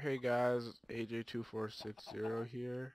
Hey guys, AJ2460 here,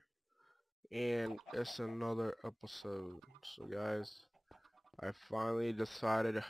and it's another episode. So guys, I finally decided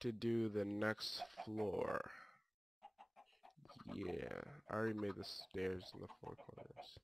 to do the next floor. Yeah, I already made the stairs in the four corners.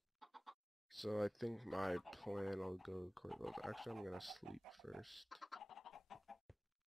So I think my plan will go according Actually, I'm gonna sleep first.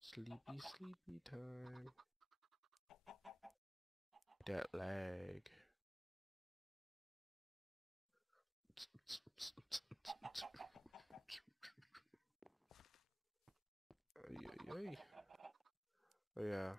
Sleepy, sleepy time that lag. Oh yeah,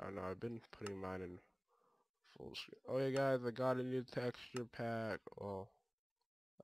I know, I've been putting mine in full screen. Oh yeah guys, I got a new texture pack. Oh,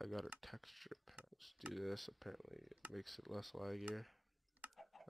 I got a texture pack. Let's do this, apparently it makes it less laggier.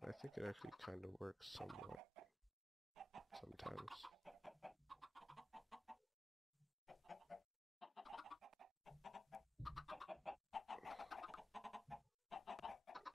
I think it actually kind of works somewhat. Sometimes.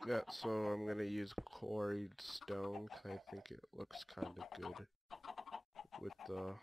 Yeah, so I'm gonna use quarried stone because I think it looks kind of good with the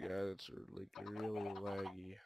yeah, it's like really laggy.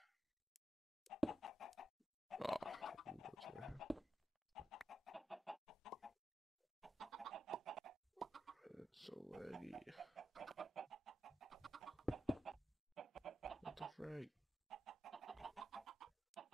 Right.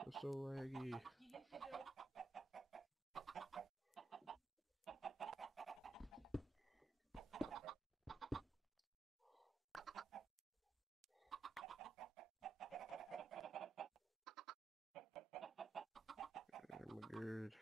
I'm so laggy. I'm good.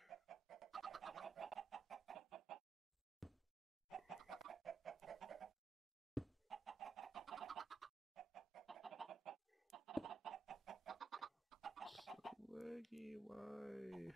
Maggie, why?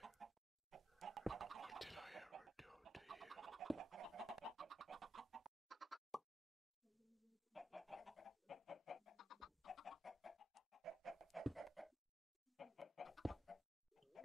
What did I ever do to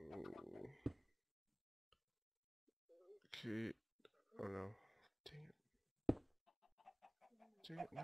you? Mm. Okay. Oh no. Dang it. Dang it, no.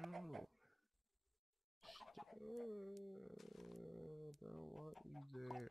I don't want you there.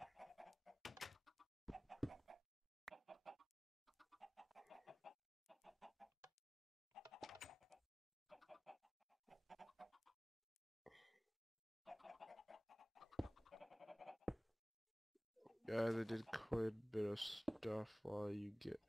Guys, I did quite a bit of stuff while you get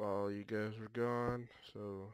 while you guys were gone, so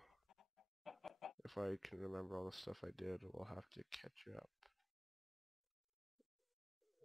if I can remember all the stuff I did, we'll have to catch up.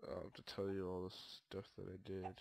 I'll have to tell you all the stuff that I did.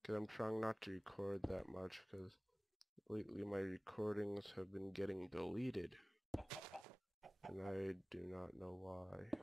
Because I'm trying not to record that much, because lately my recordings have been getting deleted. And I do not know why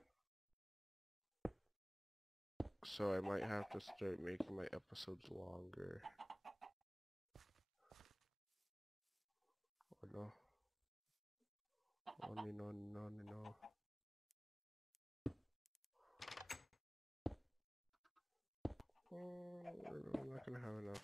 so I might have to start making my episodes longer. Oh no. Mm, oh no, no, no, no. Oh, I'm not gonna have enough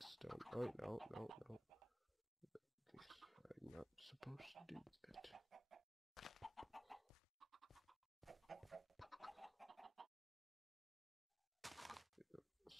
stone. Oh, no, no, no. I'm not supposed to do that.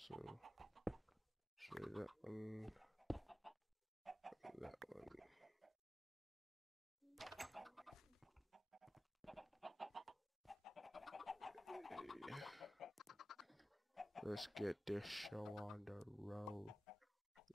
so try that one that one let's get this show on the road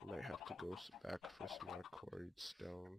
might have to go back for some more quarried stone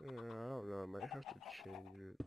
I don't know, I might have to change it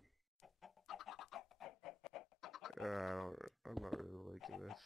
I don't, I'm not really liking this.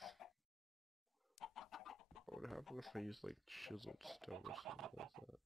What would happen if I use like chiseled stone or something like that?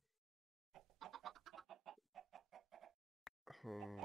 Hmm.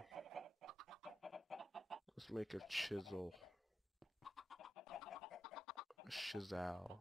Let's make a chisel. Chisel.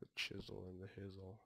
The chisel and the hizzle.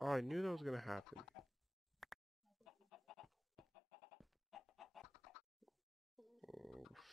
Oh, I knew that was gonna happen.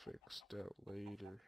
fix that later.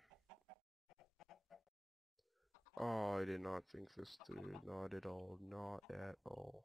Oh, I did not think this through. Not at all. Not at all.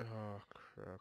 Oh, crap.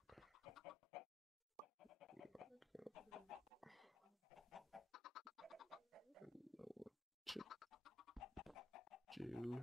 do.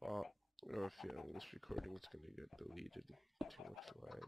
Well, I have a feeling this recording is going to get deleted. Too much lag.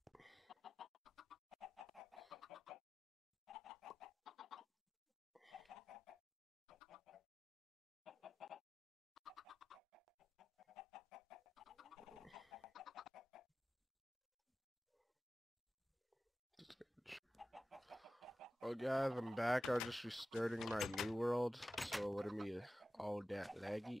Oh guys, I'm back. I was just restarting my new world, so it wouldn't be all that laggy.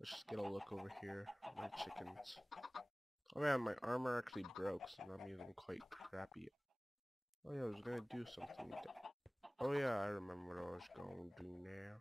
Let's just get a look over here. My chickens. Oh man, my armor actually broke, so I'm using quite crappy. Oh yeah, I was gonna do something. Oh yeah, I remember what I was gonna do now.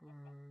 Hmm.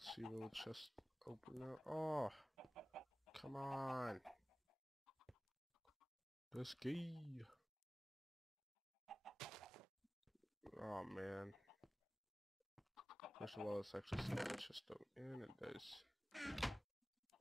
Let's see, We'll just open now? Oh, come on. This key. Oh man. First of all, let's actually see chest. And it does.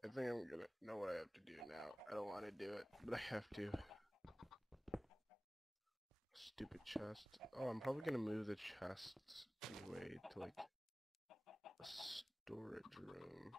I think I'm gonna know what I have to do now. I don't want to do it, but I have to. Stupid chest. Oh, I'm probably gonna move the chests anyway to like storage room.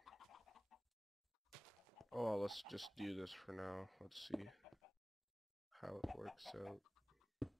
Oh, let's just do this for now. Let's see how it works out.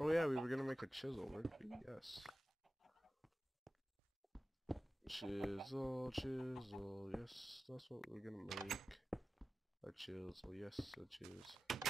Oh yeah, we were gonna make a chisel, weren't we? Yes. Chisel, chisel, yes, that's what we're gonna make. A chisel, yes, a chisel.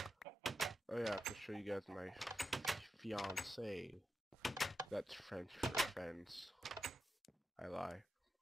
Oh yeah, to show you guys my fiance. That's French for fence. I lie.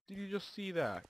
Did you just see that?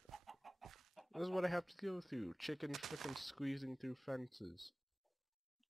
This is what I have to go through. Chicken freaking squeezing through fences.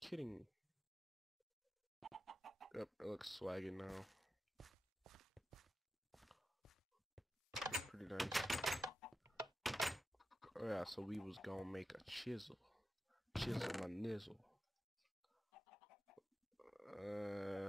Kidding. Yep, it looks swaggy now. pretty nice. Oh yeah, so we was gonna make a chisel. Chisel my nizzle. Uh,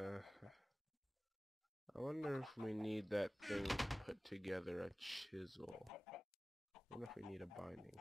I wonder if we need that thing put together, a chisel. I wonder if we need a binding.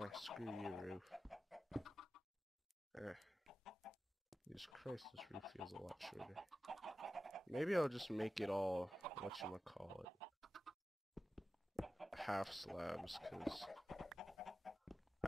Ah, screw you, roof. Eh. Jesus Christ, this roof feels a lot shorter. Maybe I'll just make it all, whatchamacallit, half slabs, because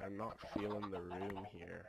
I'm not feeling the room here.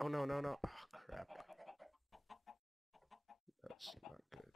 Oh no, no, no. Oh crap. Not good.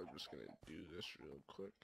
I'm just gonna do this real quick.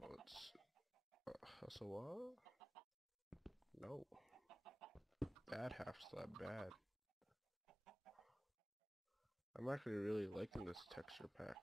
Oh, it's... Uh, so what? No. Bad half slab, bad. I'm actually really liking this texture pack.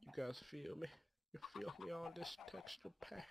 You guys feel me? You feel me on this texture pack?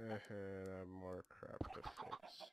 And I have more crap to fix.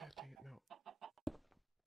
God dang it, no.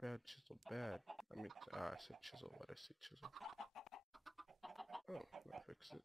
Bad chisel, bad. I mean, ah, I said chisel, what I say chisel. Oh, I fixed it.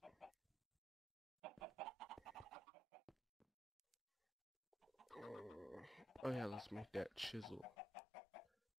Oh yeah, let's make that chisel.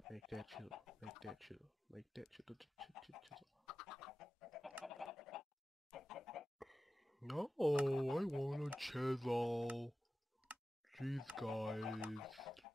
Make that chisel. Make that chisel. Make that chisel, ch- ch- ch- chisel. No, I want a chisel. Jeez, guys,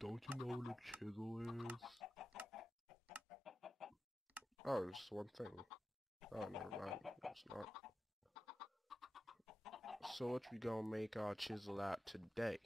don't you know what a chisel is? Oh, it's one thing. Oh, never mind. It's not. So what we gonna make our chisel out today?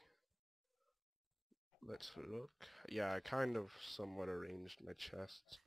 Let's look. Yeah, I kind of somewhat arranged my chest.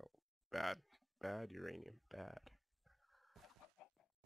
Oh, bad. Bad uranium. Bad.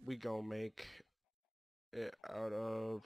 We gonna make it out of...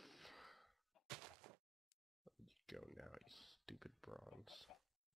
You go now, you stupid bronze?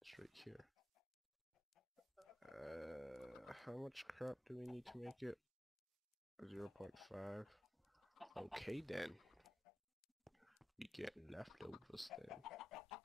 It's right here. Uh, how much crap do we need to make it? 0.5. Okay then. We get leftovers then.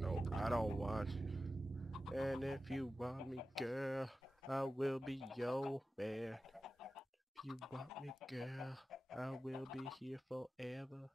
Nope, I don't want you. And if you want me, girl, I will be your man. If you want me, girl, I will be here forever.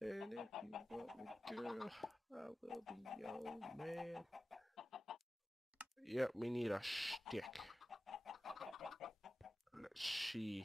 And if you want me, girl, I will be your man. Yep, we need a stick. Let's see.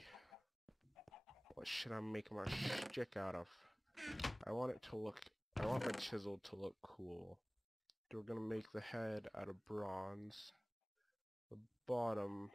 What should I make my stick out of? I want it to look, I want my chisel to look cool. We're gonna make the head out of bronze. The bottom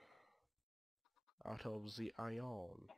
out of the iron.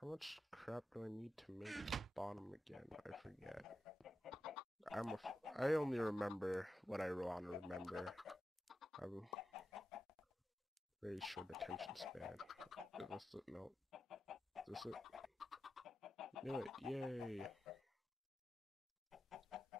How much crap do I need to make the bottom again? I forget. I'm a f I only remember what I want to remember. I'm very short attention span. Is this it? No. Is this it? Do it. Yay.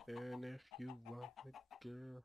And if you want me, girl.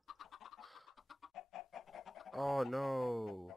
Oh no.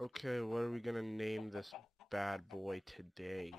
Okay, what are we gonna name this bad boy today?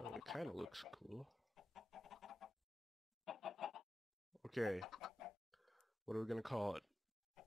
Oh, it kind of looks cool. Okay. What are we gonna call it?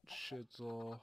Chisel.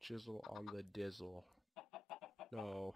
Chisel on the dizzle. No.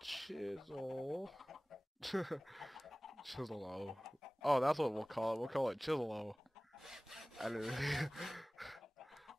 Chisel. Chisel-o. Oh, that's what we'll call it. We'll call it Chisel-o. I don't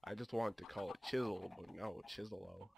I just wanted to call it Chisel, but no, Chisel-o.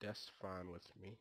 That's fine with me.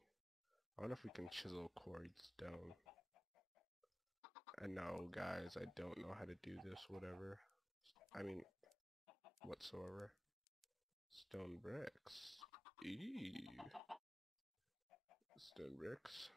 I wonder if we can chisel quarried stone. I know, guys, I don't know how to do this, whatever. I mean, whatsoever. Stone bricks. Eee. Stone bricks.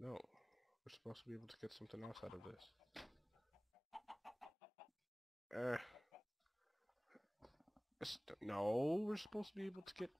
No. We're supposed to be able to get something else out of this. St no, we're supposed to be able to get...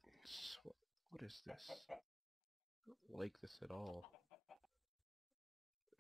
What is this? I don't like this at all.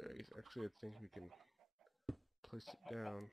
Uh, Actually, I think we can place it down.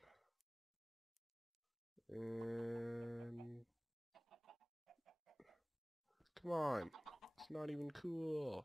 And... Come on. It's not even cool.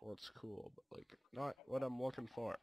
Well, it's cool, but like, not what I'm looking for.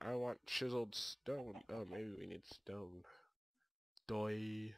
I want chiseled stone. Oh, maybe we need stone. Doi.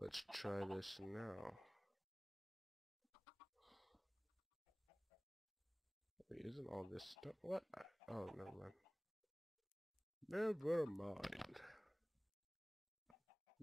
Let's try this now. Isn't all this stuff? What? Oh, never mind. Never mind.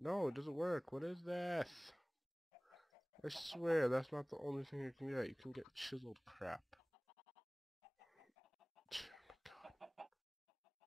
No, it doesn't work. What is this? I swear, that's not the only thing you can get. You can get chiseled crap.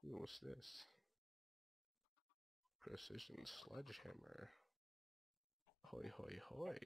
What's this? Precision sledgehammer. Hoi hoi hoi.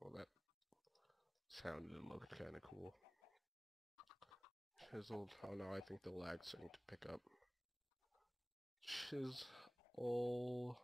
Well, that sounded and looked kind of cool. Chiseled. Oh no, I think the lag's starting to pick up. Chisel.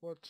What?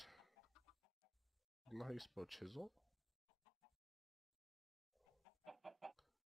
How spell chisel?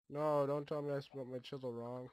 No, don't tell me I spelled my chisel wrong.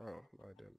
Oh, no, I didn't.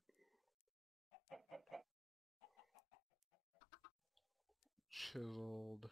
Chiseled.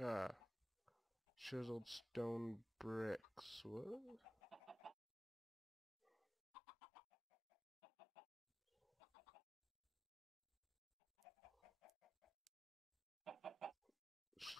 Yeah. Chiseled stone bricks. What?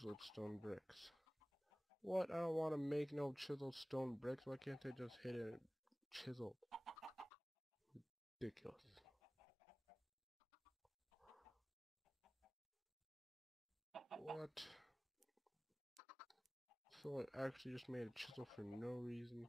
Chiseled stone bricks. What? I don't want to make no chiseled stone bricks. Why can't I just hit it chiseled? Ridiculous. What? So I actually just made a chisel for no reason.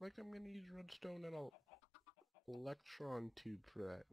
Like I'm gonna use redstone and a electron tube for that.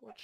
What?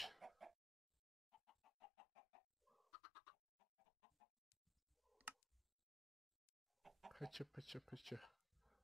Picture, picture, picture.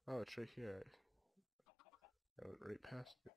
Oh, it's right here. I went right past it.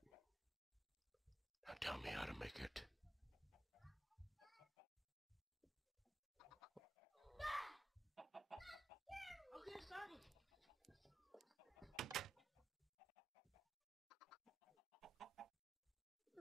Now tell me how to make it.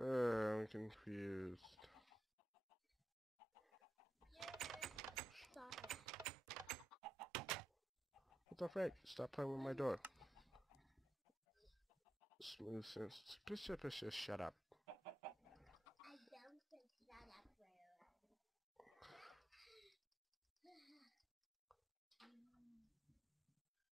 Uh, I'm confused. What the frick? Stop playing with my door. Smooth sense. Pisha pisha, shut up. I don't think shut up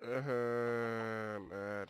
Uh, mad.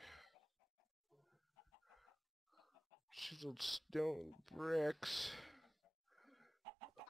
Chiseled stone bricks.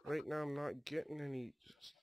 Right now I'm not getting any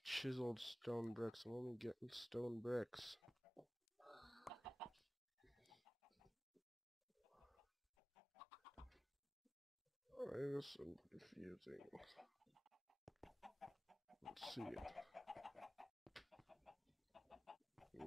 chiseled stone bricks. I'm only getting stone bricks. I guess I'm confusing. Let's see.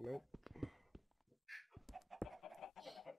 Nope.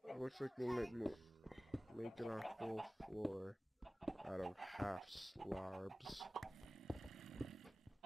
It looks like we might be making our whole floor out of half slabs.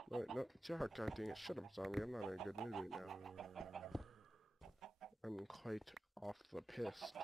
Wait, no, it's your heart, God dang it. Shut up, zombie. I'm not in a good mood right now. I'm quite off the pissed.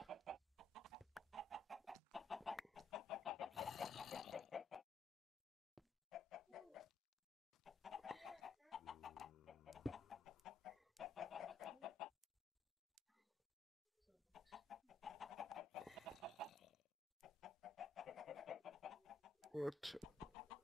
What?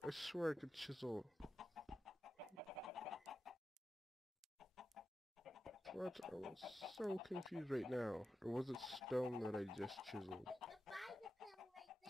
I swear I could chisel. What? I'm so confused right now. Or was it stone that I just chiseled?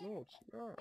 No, it's not.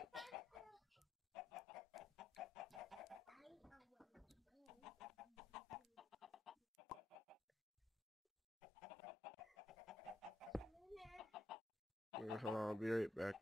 Hold on, I'll be right back.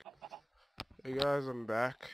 Hey guys, I'm back.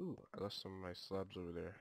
Ooh, I left some of my slabs over there.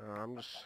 Uh, I'm just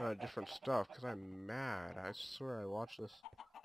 uh, different stuff because I'm mad. I swear I watched this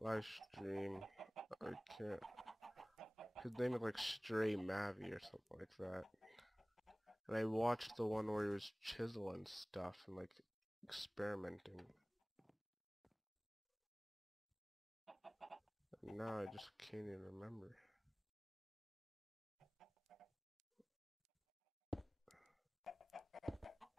live stream. I can't. His name is like Stray Mavi or something like that. And I watched the one where he was chiseling stuff and like experimenting. And now I just can't even remember.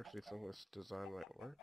Actually think this design might work.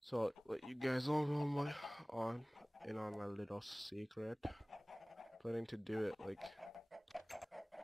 So let you guys all know my on in on my little secret. Planning to do it like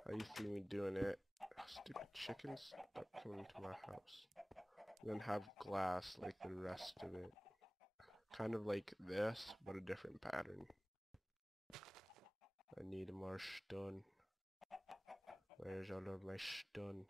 how you see me doing it. Stupid chickens, stop coming to my house. Then have glass like the rest of it. Kind of like this, but a different pattern. I need more stone. Where's all of my stone?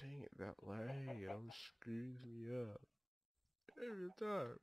Dang it, that always screws me up. Every time.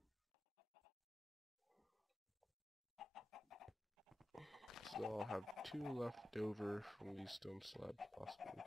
So I'll have two left over from these stone slabs, possibly.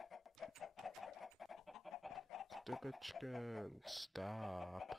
Stupid chicken, stop.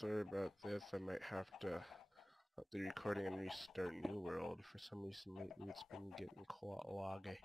Sorry about this, I might have to stop the recording and restart New World. For some reason lately it's been getting quite laggy.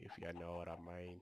If you know what I mean.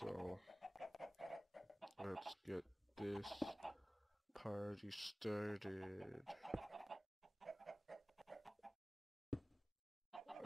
So let's get this party started.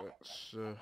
Let's uh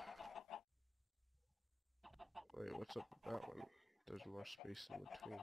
wait, what's up with that one? There's more space in between.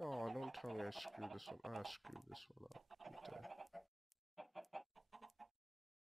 Oh, don't tell me I screwed this one. I screwed this one up.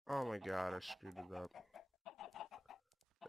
Oh my god, I screwed it up.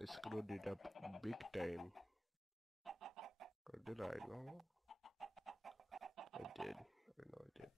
I screwed it up big time. Or did I? No? I did. I know I did.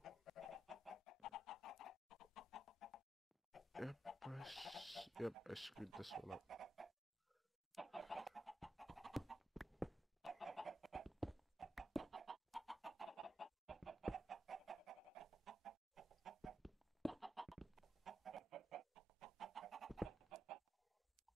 Yep, I s- yep, I screwed this one up.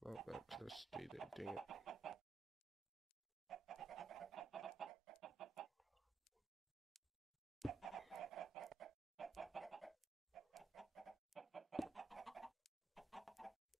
Oh, that could have stayed there, dang it.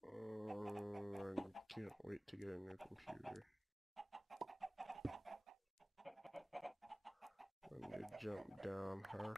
Oh, I can't wait to get a new computer. Let me jump down here.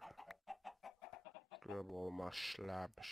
Grab all my slabs.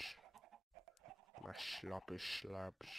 My sloppy slabs.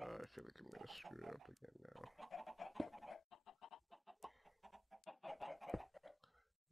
Uh, I feel like I'm gonna screw up again now.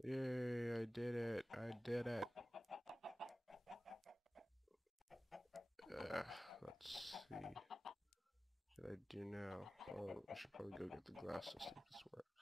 Yay, I did it. I did it. Uh, let's see. What should I do now? Oh, I should probably go get the glass to see if this works.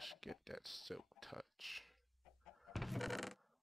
I get that silk touch.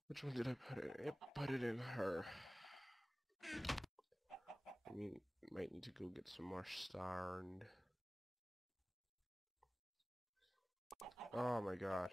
Which one did I put in? Yep, put it in her. I might need to go get some more starned. Oh my god.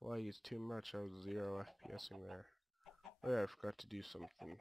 Well, I used too much. I was zero FPSing there. Oh yeah, I forgot to do something.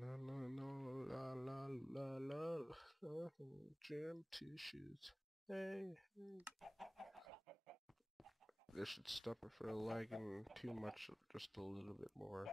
La la la la la la la jam oh, tissues. Hey, hey. This should stop it for lagging too much, just a little bit more.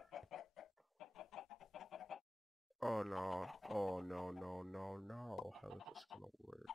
Oh no, oh no, no, no, no. How is this gonna work?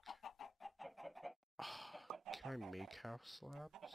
Can I make half slabs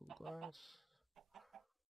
of glass?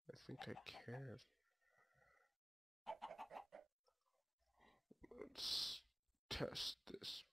I think I can. Let's test this.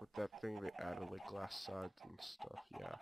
With that thing they added like glass sides and stuff, yeah.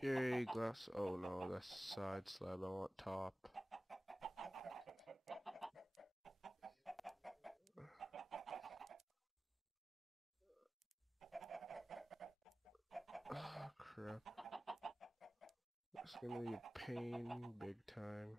Yay, glass. Oh no, that's side slab. I want top. Oh crap. It's gonna a pain big time.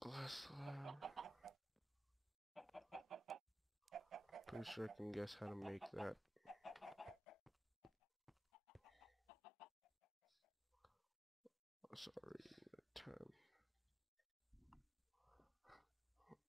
Glass slab. Pretty sure I can guess how to make that. Oh, Sorry, time.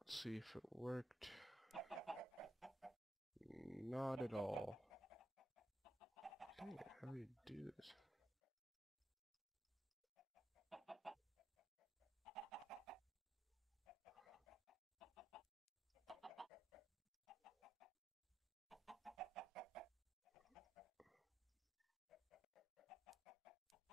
Let's see if it worked. Not at all. It, how do you do this?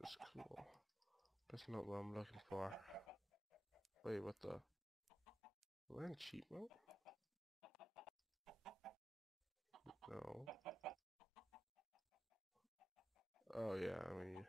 That's cool. That's not what I'm looking for. Wait, what the? Land cheat mode? No. Oh yeah, I mean,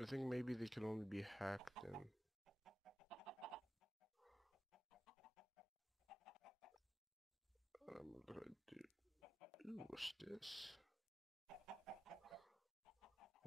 I think maybe they can only be hacked and. I'm gonna do. Ooh, what's this?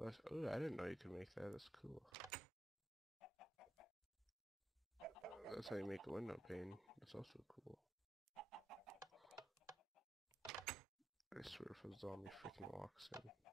That's, oh, I didn't know you could make that. That's cool. That's how you make a window pane. That's also cool. I swear if a zombie freaking walks in.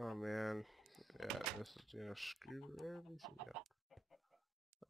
Oh man, yeah, this is gonna screw everything up.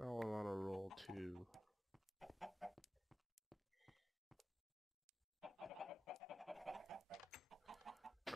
I am on a roll too.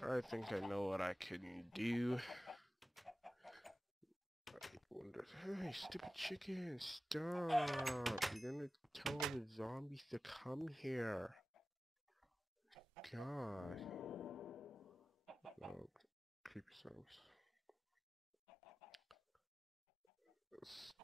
I think I know what I can do. I wonder, hey, stupid chicken, stop! You're gonna tell the zombies to come here. God. Creepy sounds.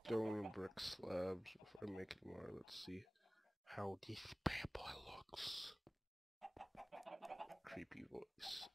Stone brick slabs before I make it more. Let's see how this bad boy looks. Creepy voice.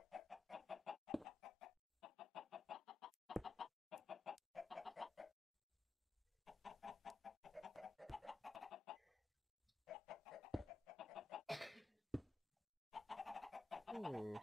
Oh,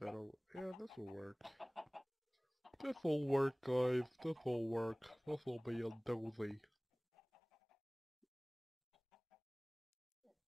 that'll, yeah, this'll work. This'll work, guys. This'll work. This'll be a doozy.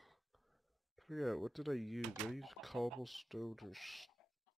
Forget, what did I use? I use cobblestone or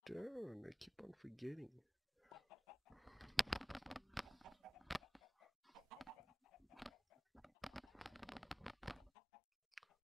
stone? I keep on forgetting.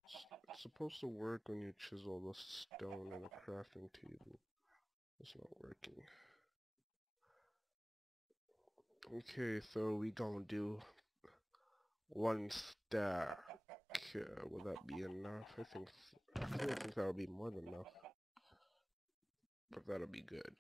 It's supposed to work when you chisel the stone in a crafting table. It's not working. Okay, so we gonna do one stack. Uh, will that be enough? I think I think that'll be more than enough. But that'll be good.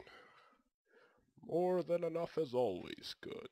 More than enough is always good.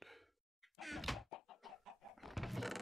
Da, da, da, da,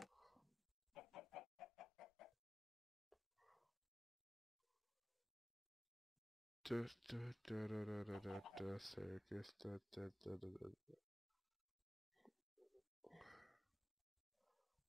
da, da, da, da,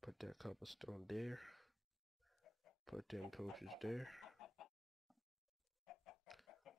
Put that cobblestone there. Put them torches there.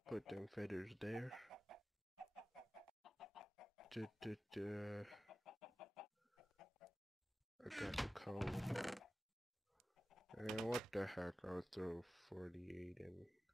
Put them feathers there. Da, da, da. I got the code. And what the heck, I'll throw 48 in.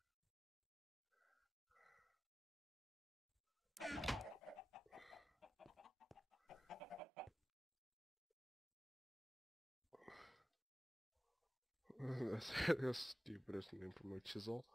That's the stupidest name for my chisel.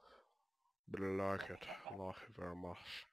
But I like it. I like it very much.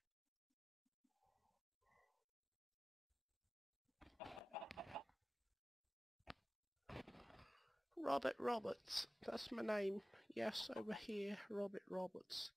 Robert Roberts. That's my name. Yes, over here, Robert Roberts.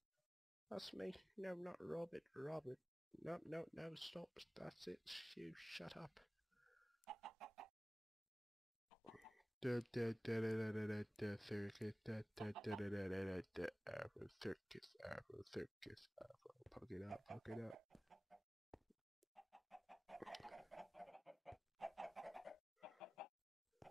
That's me. No, not Robert. Robert. No, no, no, stop. That's it. You shut up. Circus, Afro circus, Afro circus, Afro. Poke it up, Puck it up.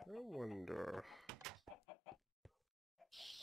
I wonder.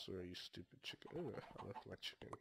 Sorry, you stupid chicken. Ooh, I left my chicken.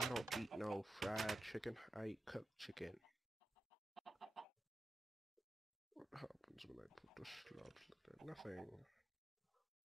I don't eat no fried chicken I eat cooked chicken what happens when I put the slabs like? Nothing.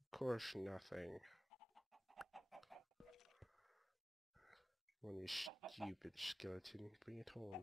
Of course nothing. One you stupid skeleton, bring it on.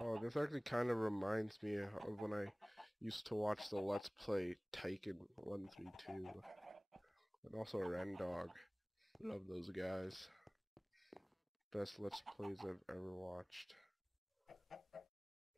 Oh, this actually kind of reminds me of when I used to watch the Let's Play Taken 132. And also Rendog. Love those guys. Best Let's Plays I've ever watched.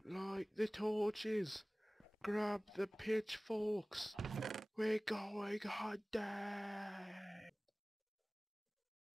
Light the torches! Grab the pitchforks! We're going hunting!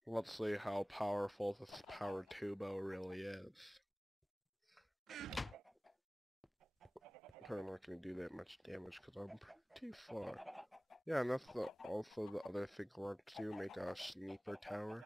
Let's see how powerful this power tubo really is. Probably not going to do that much damage because I'm pretty far. Yeah, and that's the also the other thing I want to make a sniper tower.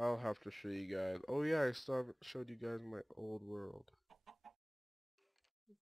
I'll have to show you guys. Oh yeah, I still haven't showed you guys my old world.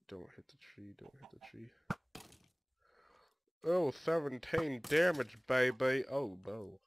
Don't hit the tree, don't hit the tree. Oh, 17 damage, baby! Oh, bow.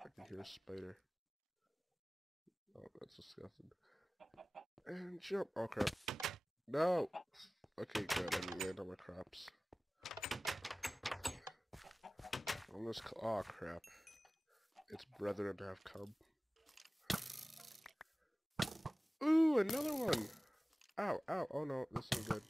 I can hear a spider. Oh, that's disgusting. And jump! Oh crap. No! Okay, good, I didn't land on my crops. I'm just, oh crap. Its brethren have come. Ooh, another one! Ow, ow, oh no, this isn't good.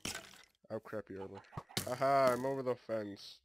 Oh, crappy armor. Haha, I'm over the fence.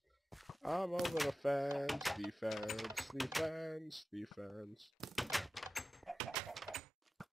I'm over the fence, fence, the fence.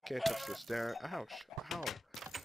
Can't touch this down. Ouch, ow.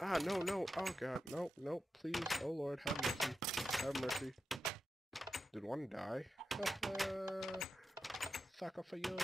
Ah, no, no, oh god, no, no, please, oh lord, have mercy, have mercy. Did one die? Sucker for you.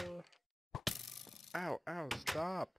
Ow, ow, stop.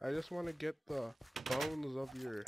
I just want to get the bones of your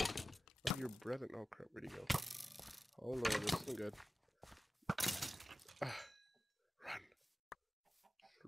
of your brethren. Oh crap, where'd he go? Oh lord, this isn't good. Ah, run.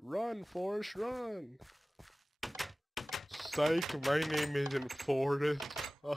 Run, Forrest, run! Psych, my name isn't Forrest.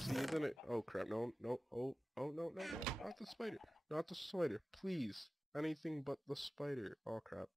See, isn't it? Oh crap, no, no, oh, oh, no, no, no, not the spider. Not the spider, please. Anything but the spider. Oh crap.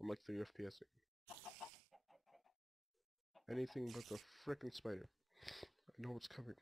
I'm like 3 FPS. Anything but the frickin' spider. I know what's coming.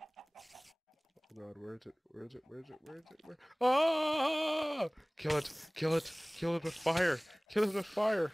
Oh god, where is it? Where is it? Where is it? Where is it? Where? Ah! Kill it! Kill it! Kill it with fire! Kill it with fire!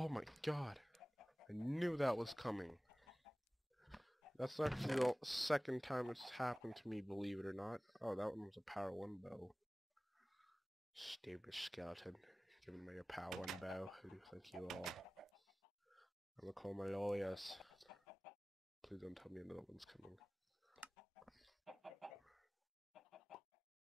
Oh my god. I knew that was coming. That's actually the second time it's happened to me, believe it or not. Oh, that one was a power 1 bow. Stupid skeleton. Giving me a power 1 bow. Who do you think you are? I'm gonna call my lawyers. Please don't tell me another one's coming.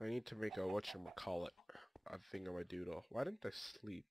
I need to make a whatchamacallit, a thing of my doodle. Why didn't I sleep?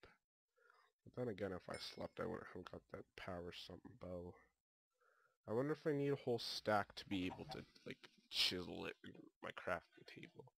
But then again, if I slept, I wouldn't have got that power something bow. I wonder if I need a whole stack to be able to, like, chisel it in my crafting table.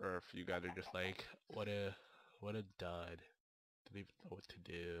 Or if you guys are just like, what a, what a dud. Didn't even know what to do.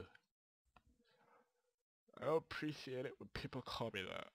I appreciate it when people call me that.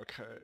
Okay.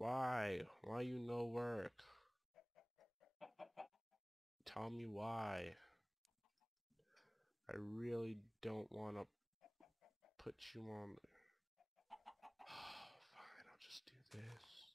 Why? Why you no work? Tell me why. I really don't want to put you on... Fine, I'll just do this.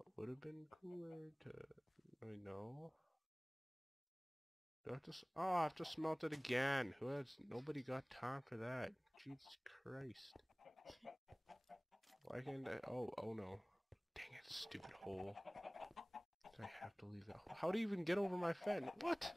It would have been cooler to... I know. Do I have to... Oh, I have to smelt it again. Who has... Nobody got time for that. Jesus Christ. Why can't I... Oh, oh no. Stupid hole. I have to leave that hole? How do you even get over my fence? What?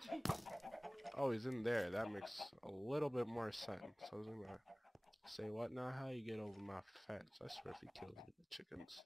Oh, he's in there. That makes a little bit more sense. I was gonna say, what now? How you get over my fence? I swear if he kills me, the chickens.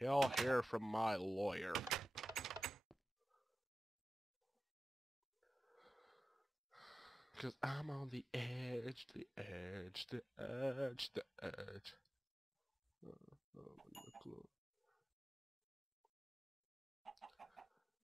He'll hear from my lawyer. Cause I'm on the edge, the edge, the edge, the edge. Uh,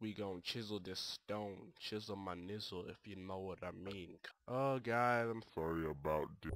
we gon' chisel this stone, chisel my nizzle if you know what I mean. Oh guys, I'm sorry about this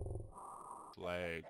lag.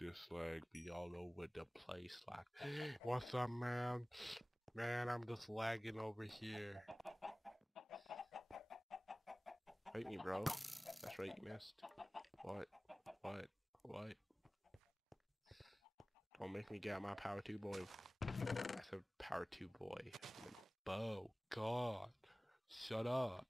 This lag be all over the place like, what's up man? Man, I'm just lagging over here. Fight me bro. That's right, you missed. What? What? What? Don't make me get my power 2 boy. I said power 2 boy. Oh God. Shut up.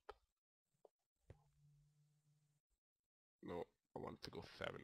No, I want to go seven.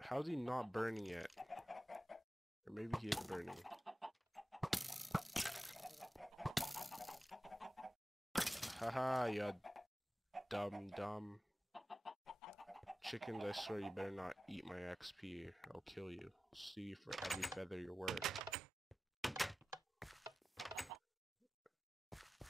How's he not burning yet? Or maybe he is burning. Haha, you dumb dumb. Chickens, I swear you better not eat my XP. I'll kill you. See for every feather you're worth.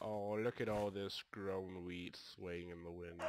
Oh, look at all this grown wheat swaying in the wind.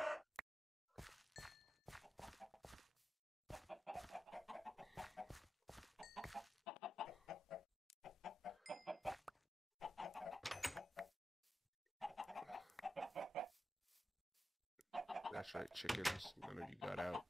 That's right, chickens. None of you got out.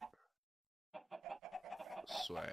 Swag.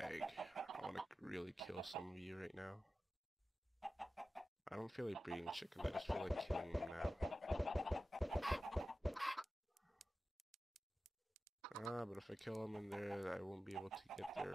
I want to really kill some of you right now. I don't feel like breeding chickens, I just feel like killing them now. Ah, but if I kill them in there, I won't be able to get their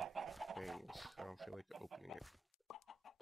things. I don't feel like opening it.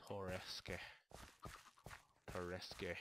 Torreske. Torreske.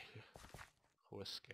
Whiskey.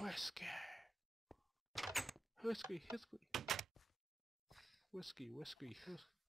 Whiskey. Whiskey, whiskey. Whiskey, whiskey, whiskey.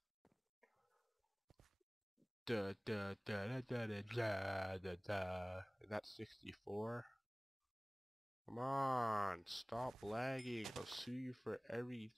Da da da da da da da da da. Is that 64? Come on, stop lagging. I'll sue you for every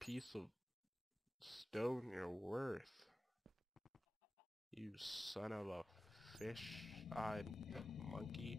piece of stone you're worth. You son of a fish-eyed monkey.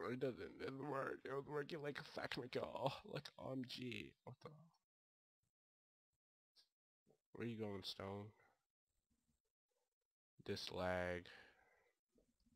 It doesn't, it doesn't work. It was working like a technical, like OMG. What the? Where you going, Stone? This lag.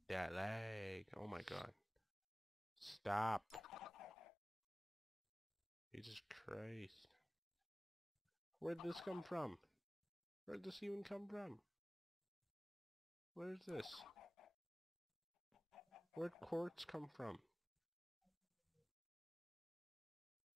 That lag. Oh my god. Stop. Jesus Christ. Where'd this come from? Where'd this even come from? Where's this? Where'd quartz come from?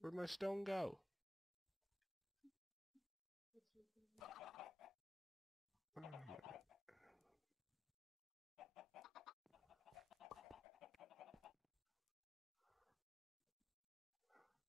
Where'd my stone go?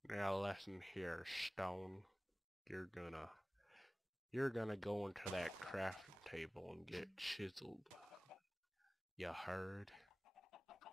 Now listen here, Stone. You're gonna... You're gonna go into that crafting table and get chiseled. You heard?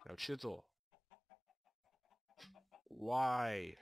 Now chisel. Why?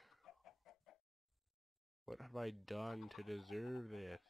What have I done to deserve this?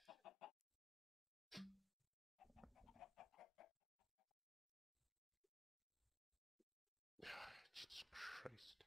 Jesus Christ.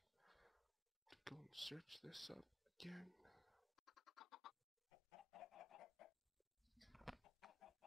Go and search this up again.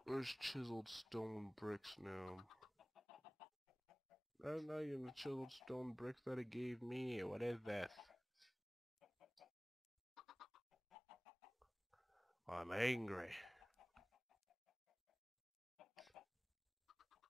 Where's chiseled stone bricks now? That's not even the chiseled stone brick that it gave me. What is this? I'm angry.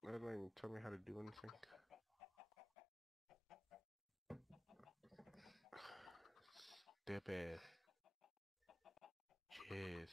That doesn't even tell me how to do anything. Stupid. Jeez.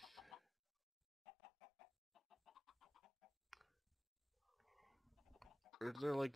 Is there like...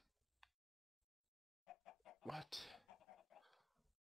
What?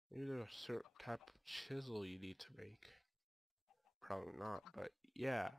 Maybe there's a certain type of chisel you need to make. Probably not, but yeah.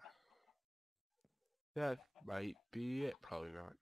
That might be it. Probably not.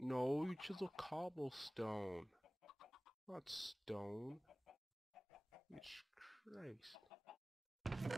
No, you chisel cobblestone. Not stone. Jesus Christ.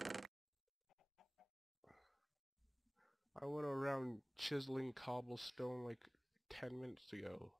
I went around chiseling cobblestone like 10 minutes ago.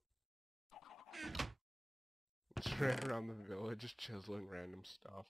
Just ran around the village chiseling random stuff.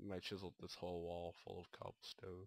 And I chiseled this whole wall full of cobblestone.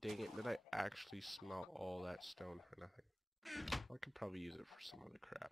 Dang it, did I actually smelt all that stone for nothing? I could probably use it for some other crap.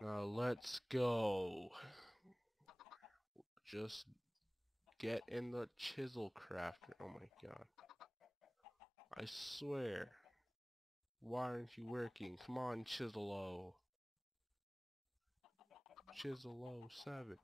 Now let's go. Just get in the chisel crafter. Oh my god. I swear. Why aren't you working? Come on, Chisel-O. Chisel-O 7.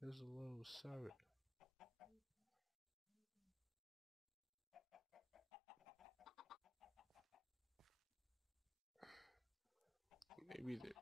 Chisel-O 7. Maybe the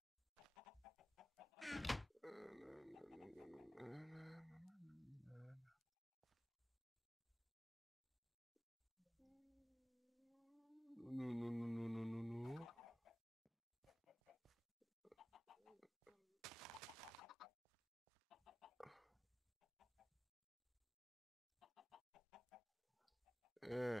Eh.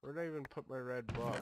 Where'd I even put my red book?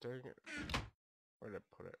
Dang it. Where'd I put it?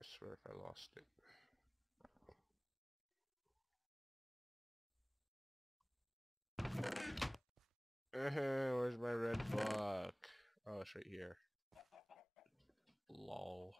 I swear if I lost it. Uh where's my red book? Oh, it's right here. Lol.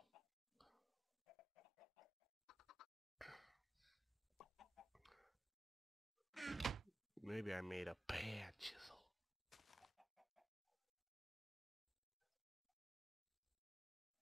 Maybe I made a bad chisel.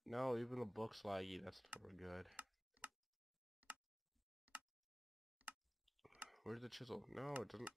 No, even the book's laggy. That's never good. Where's the chisel? No, it doesn't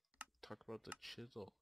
talk about the chisel.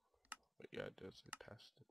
But yeah, it does. It passed it.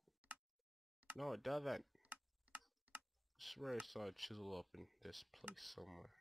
No, it doesn't. I swear I saw a chisel up in this place somewhere.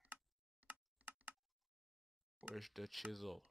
Where's the chisel?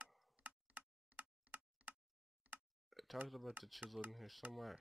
Talks about the chisel in here somewhere.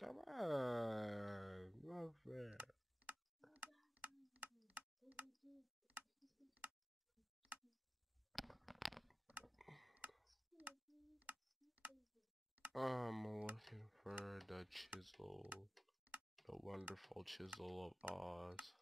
Come on, not fair. I'm looking for the chisel, the wonderful chisel of Oz.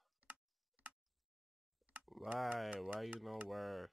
Why? Why you no work?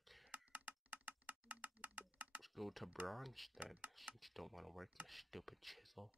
Go to bronze then, since you don't want to work, you stupid chisel.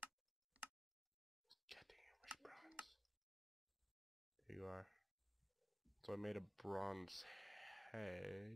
Damn, where's bronze? There you are. So I made a bronze head.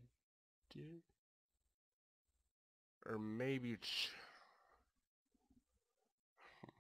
Or maybe it's...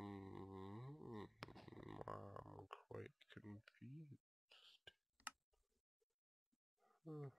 Mm, I'm quite confused. Uh,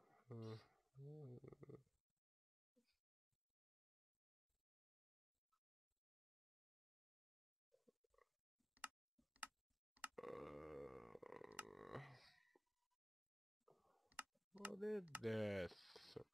is this?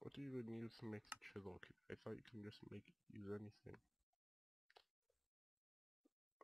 What do you even use to make the chisel? I thought you can just make use anything.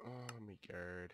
Oh my god.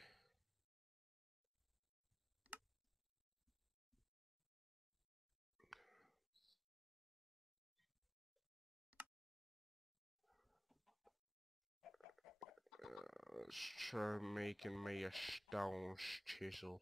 Uh, let's try making me a stone chisel.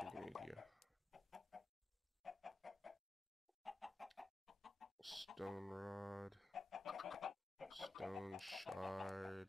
Actually media. Stone rod. Stone shard.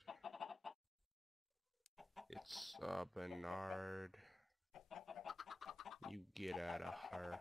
It's uh, Bernard. You get out of her.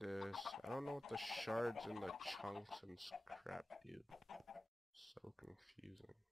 This, I don't know what the shards and the chunks and scrap do. So confusing.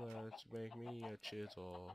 Let's make me a chisel.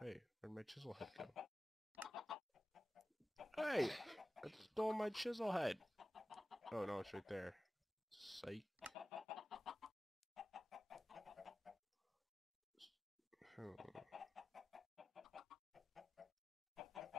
Hey, where'd my chisel head go? Hey! I stole my chisel head! Oh no, it's right there. Psych. Hmm.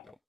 Nope.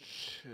Ch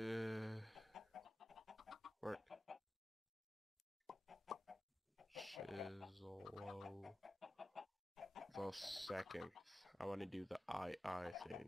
Work. Chisel the second. I want to do the I I thing.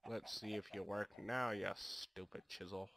Let's see if you work now, you stupid chisel.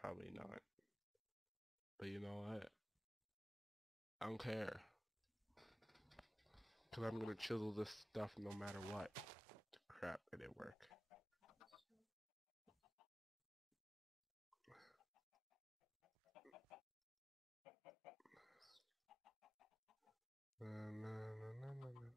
Probably not. But you know what? I don't care. Cause I'm gonna chisel this stuff no matter what. Crap, it didn't work. Na, na, na, na, na, na.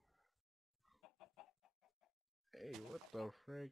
Hey, what the frig?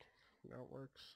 That works.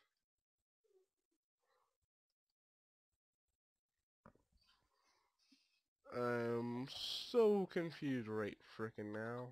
I'm so confused right frickin' now.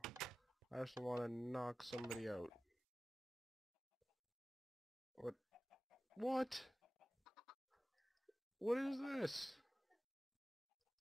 I just want to knock somebody out. What? What? What is this?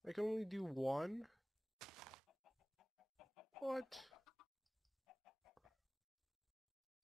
I can only do one? What?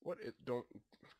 What it don't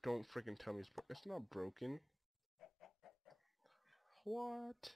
don't freaking tell me it's it's not broken. What?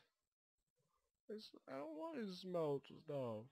It's I don't want to smell stuff.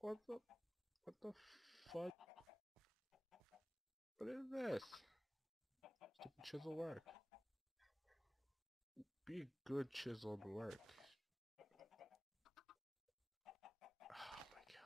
What the what the fuck? What is this? Stupid chisel work. Be good chisel work. Oh my god.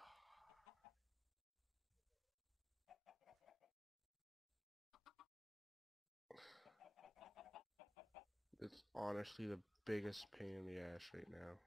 It's honestly the biggest pain in the ass right now.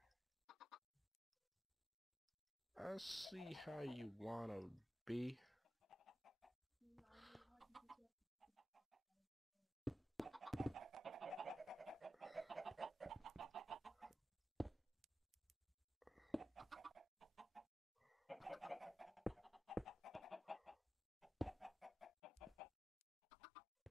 I see how you wanna be.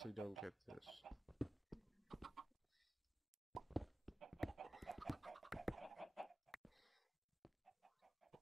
Honestly don't get this.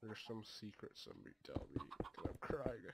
There's some secret somebody tell me I'm crying.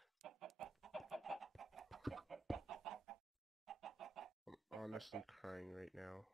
I'm honestly crying right now.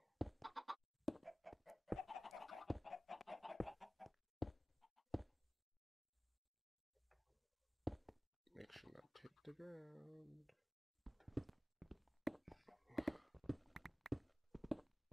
Make sure not to hit the ground.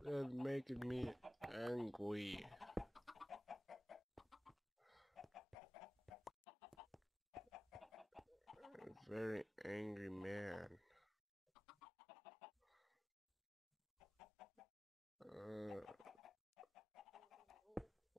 It's making me angry. Very angry man. Uh,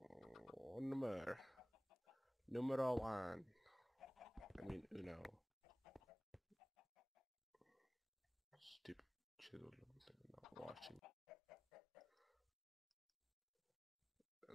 oh, number. Numero one. I mean, uno. Stupid chisel. I'm not watching.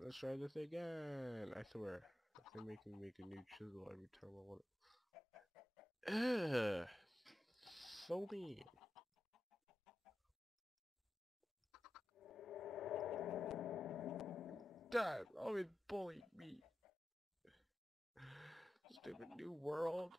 Let's try this again. I swear. If they make me make a new chisel every time I want it. Ugh. So mean. Dad always bullied me. Stupid new world.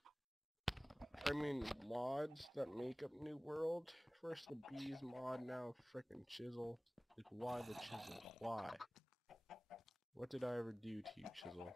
I mean mods that make up new world. First the bees mod, now frickin' chisel. Like why the chisel? Why? What did I ever do to you, Chisel?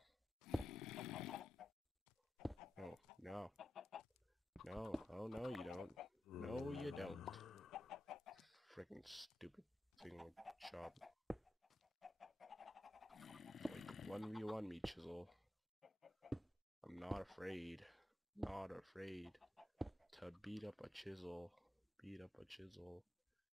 Oh, no. No, oh no you don't. No you don't. Freaking stupid thing with chop. Like, 1v1 me, Chisel. I'm not afraid. Not afraid to beat up a chisel. Beat up a chisel.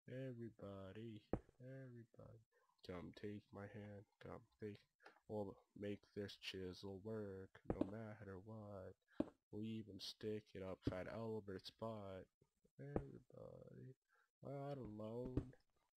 Everybody, everybody. Come take my hand, come take, we'll make this chisel work, no matter what. We'll even stick it up Fat Albert's butt. Everybody, not alone.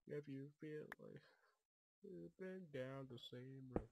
If you feel like you've been down the same road,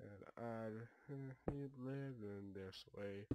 and I keep living this way.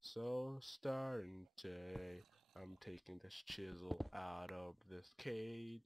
So starting today, I'm taking this chisel out of this cage.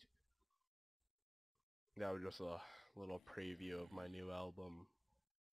That was just a little preview of my new album,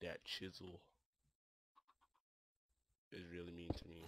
That Chisel is really mean to me.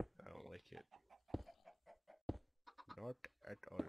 I don't like it. Not at all.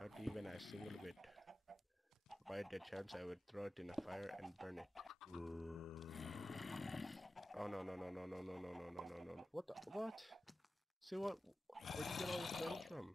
Not even a single bit. Had the chance, I would throw it in a fire and burn it. Oh no no no no no no no no no no no! What the what? See what? Where'd you get all this guns from?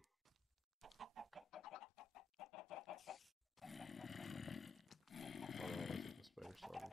Oh no, I think the spider saw me.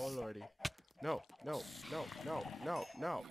Oh lordy. No, no, no, no, no, no!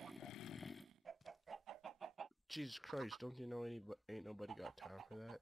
Jesus Christ, don't you know any ain't nobody got time for that?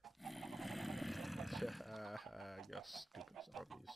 you stupid zombies.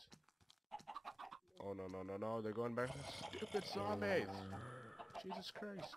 Oh no no no no, they're going back stupid zombies! Jesus Christ.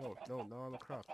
No, no, no on the crops.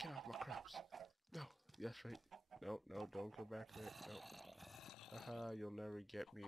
Get off my crops. No, yes right. No, no, don't go back there. No. Haha, you'll never get me.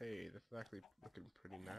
Hey, this is actually looking pretty nice.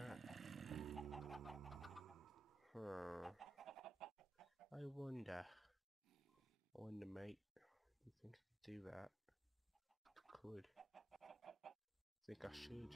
Huh. I wonder. I wonder, mate. You think I could do that? Could. Think I should?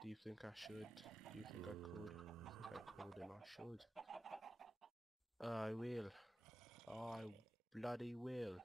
Do you think I should? Do you think I could? I think I could and I should. I will. I bloody will.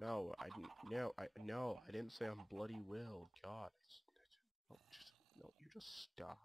No, I didn't. No, I no, I didn't say I'm bloody will. God, it's, it's, no, just no, you just stop.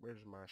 Where's my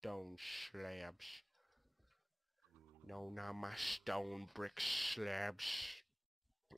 stone slabs? No, not my stone brick slabs.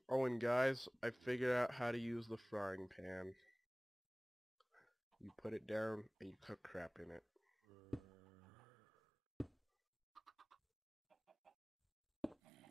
Oh, and guys, I figured out how to use the frying pan. You put it down and you cook crap in it.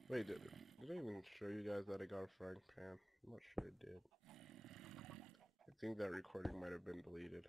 Wait, did, did I even show you guys that I got a frying pan? I'm not sure I did. I think that recording might have been deleted.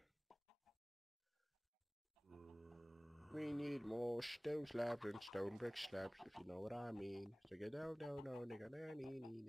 Mm. We need more stone slabs and stone brick slabs, if you know what I mean. So get down, down, down, nigga, na, nee, nee.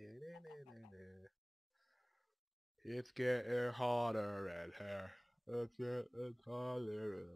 It's getting harder and here. It's getting harder.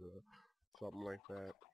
Something like that.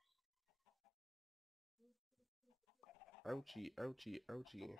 Ouchie, ouchie, ouchie.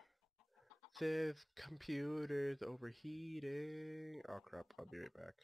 Says computers overheating. Oh crap, I'll be right back.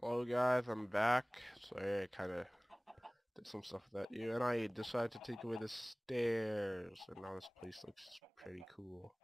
Well guys, I'm back. Sorry, I kinda did some stuff without you, and I decided to take away the stairs, and now this place looks pretty cool.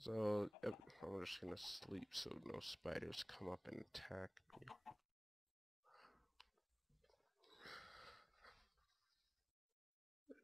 So, I'm just gonna sleep so no spiders come up and attack me.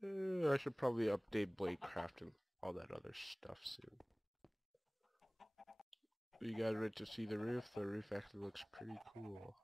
Uh, I should probably update Bladecraft and all that other stuff soon. You guys ready to see the roof? The roof actually looks pretty cool.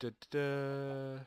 Da da.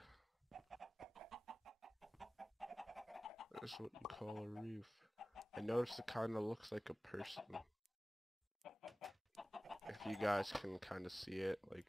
That's what you call a roof. I noticed it kind of looks like a person. If you guys can kind of see it, like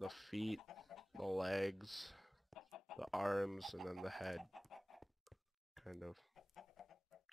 the feet, the legs, the arms, and then the head. Kind of.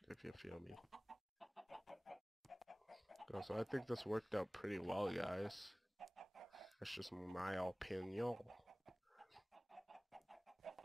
If you feel me. Uh, so I think this worked out pretty well, guys. That's just my opinion.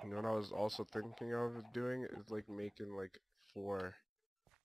And what I was also thinking of doing is like making like four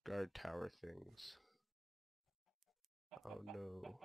guard tower things. Oh no.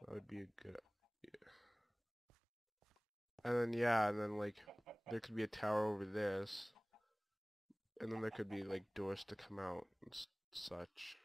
That would be a good idea. And then yeah, and then like there could be a tower over this. And then there could be like doors to come out and such.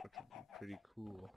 Which would be pretty cool.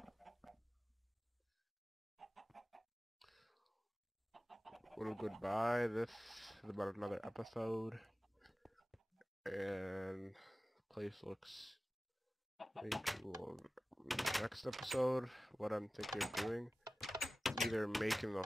Well, goodbye. This is about another episode. And the place looks very cool. Next episode, what I'm thinking of doing, either making the,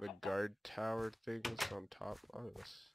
the guard tower things on top. Oh, this.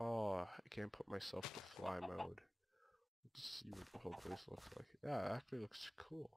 Oh, I can't put myself to fly mode. Let's see what the whole place looks like. Yeah, it actually looks cool.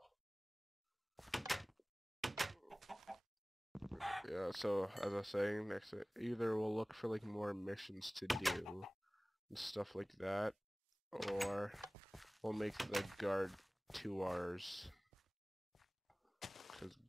Yeah, so as I was saying, next either we'll look for like more missions to do and stuff like that, or we'll make the guard two R's because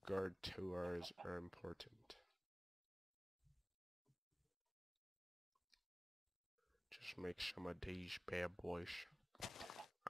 guard two R's are important. Just make some of these bad boys.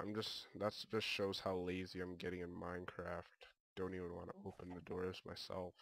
I'm just, that's just shows how lazy I'm getting in Minecraft. Don't even want to open the doors myself.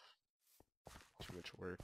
Too much work.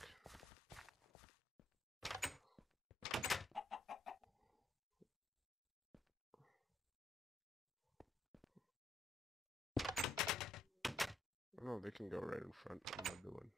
Oh, can go right in front. I'm not doing.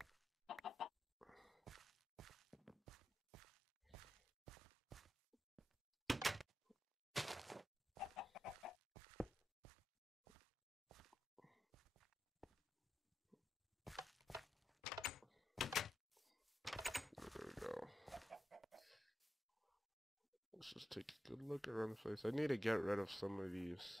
Let's just take a good look around the place. I need to get rid of some of these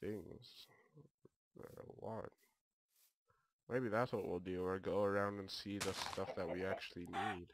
things. Are a lot. Maybe that's what we'll do, or go around and see the stuff that we actually need.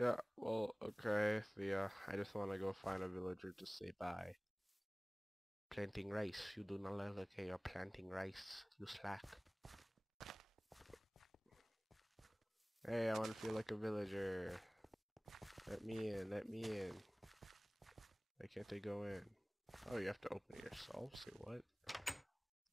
Yeah, well, okay, the, I just want to go find a villager to say bye. Planting rice, you do not look okay, you're planting rice, you slack. Hey, I want to feel like a villager. Let me in, let me in. Why can't they go in? Oh, you have to open it yourself? Say what?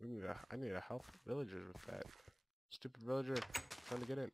We need I need to help villagers with that. Stupid villager trying to get in.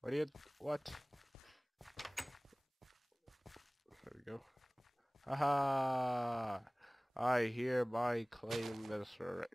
What do you, what? There we go. Haha! I hereby claim this right.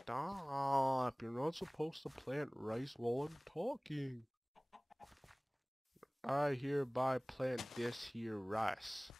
Stop! You're not supposed to plant rice while I'm talking. I hereby plant this here rice.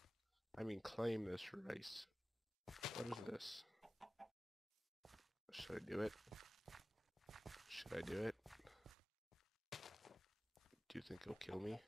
I mean claim this rice. What is this? Should I do it? Should I do it? Do you think it'll kill me?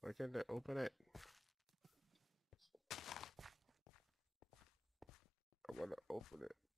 Why can't I open it? I wanna open it.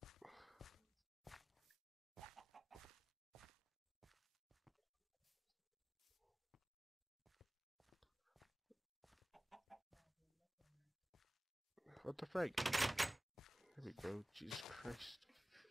What the frick? There we go. Jesus Christ.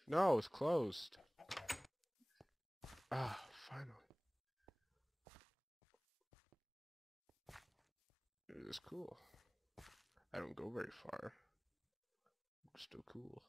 No, it's closed. Ah, finally. It is cool. I don't go very far. I'm still cool.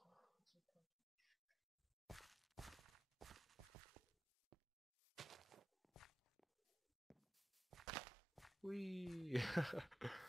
Wee.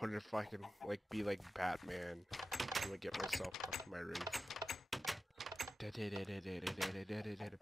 wonder if I can like be like Batman and like get myself up my roof.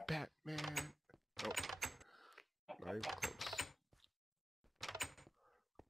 Batman. Oh, not even close.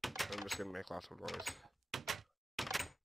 I'm just gonna make lots of noise.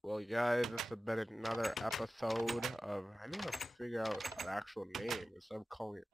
Well, guys, this has been another episode of. I need to figure out an actual name instead of calling it.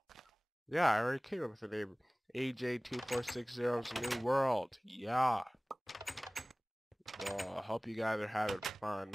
Yeah, I already came up with the name. AJ2460's New World. Yeah. Hope you guys are having fun.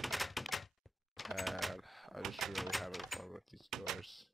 And I just really having fun with these doors.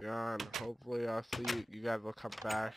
Yeah, and hopefully I'll see you, you guys will come back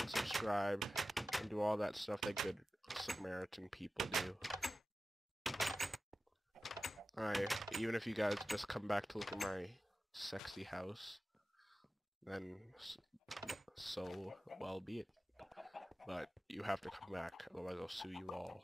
and subscribe and do all that stuff that good Samaritan people do. Alright, even if you guys just come back to look at my sexy house, then so well be it. But you have to come back, otherwise I'll sue you all.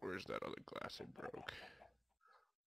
Where's that other glass I broke?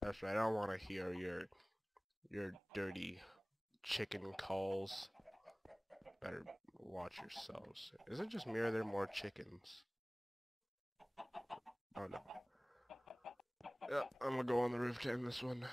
That's right, I don't want to hear your your dirty chicken calls. Better watch yourselves. Is it just me or are there more chickens? Oh no. Yeah, I'm gonna go on the roof to end this one.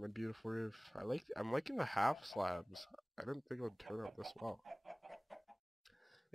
My beautiful roof. I like. I'm liking the half slabs. I didn't think it would turn out this well.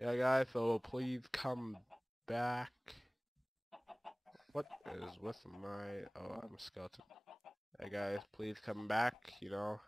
Yeah, guys. So please come back. What is with my? Oh, I'm a skeleton. Hey guys, please come back. You know.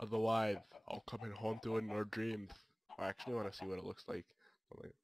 Otherwise, I'll come and haunt you in your dreams. I actually want to see what it looks like. I'm like,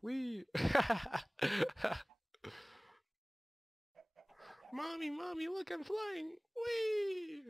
Wee! mommy, mommy, look, I'm flying! Wee!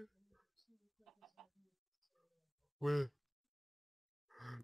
Where?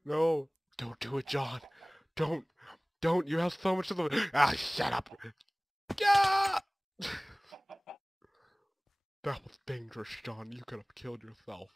No! Don't do it, John! Don't! Don't! You have so much of the- Ah, shut up! Yeah! that was dangerous, John. You could have killed yourself.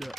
Yeah.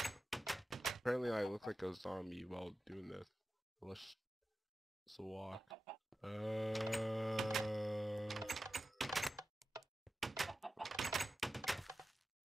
Apparently I look like a zombie while doing this. Let's, let's walk. Uh...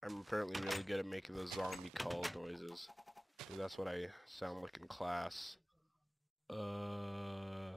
I'm apparently really good at making the zombie call noises. Cause that's what I sound like in class. Uh...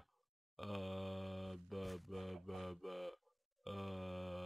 Uh... Buh, buh, buh, buh. Uh...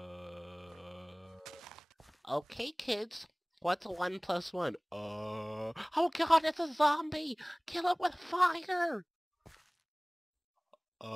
Okay, kids. What's one plus one? Uh... Oh god, it's a zombie! Kill it with fire! Uh...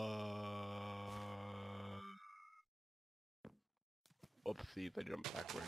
Oopsies, I jumped backwards.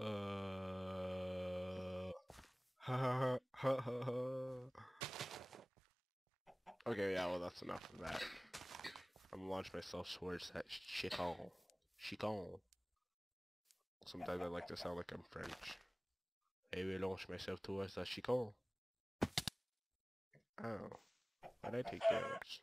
Uh... okay, yeah, well that's enough of that. I'm gonna launch myself towards that chicken. Chicken. Sometimes I like to sound like I'm French. I will launch myself towards that chicken. Oh. Why'd I take damage?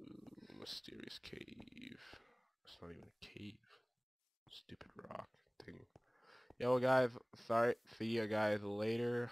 Ooh, mysterious cave. It's not even a cave. Stupid rock thing. Yo guys, sorry, see you guys later.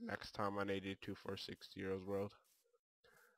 Next time on 82460 Heroes World.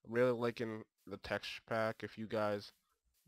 I'm really liking the texture pack. If you guys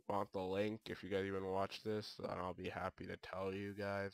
want the link, if you guys even watch this, then I'll be happy to tell you guys.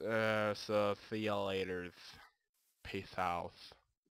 Uh, so see you later. Peace out.